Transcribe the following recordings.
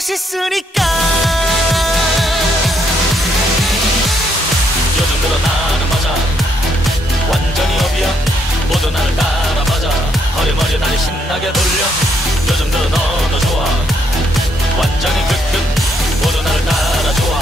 멋있으니까. 요즘 들어 나는 맞아. 완전히 업이야. 모두 나를 따라맞아. 허리머리 나를 신나게 돌려. 요즘 들어 너도 좋아. 완전히 끝끝 모두 나를 따라 좋아.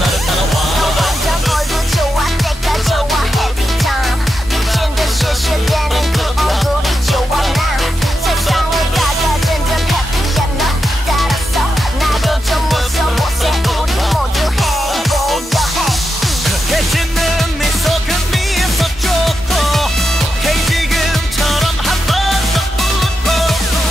나를 따라와. 너 완전 모두 좋아 내가 좋아 every time. 미친 듯이 쉴때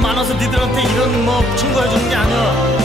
많아서 니들한테 이런 뭐 충고해 주는 게 아니야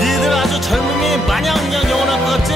니들 아주 젊음이 마냥 그냥 영원할 것 같지?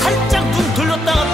살짝 눈 돌렸다가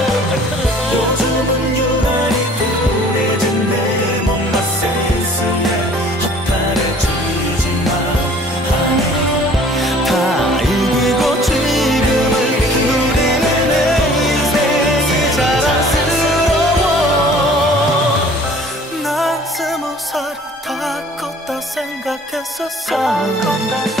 love.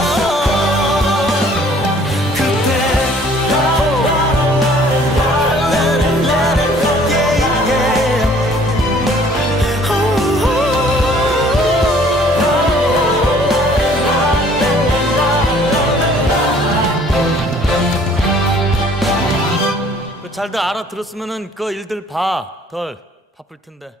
들었으면은 그 일들 봐. 덜 바쁠 텐데.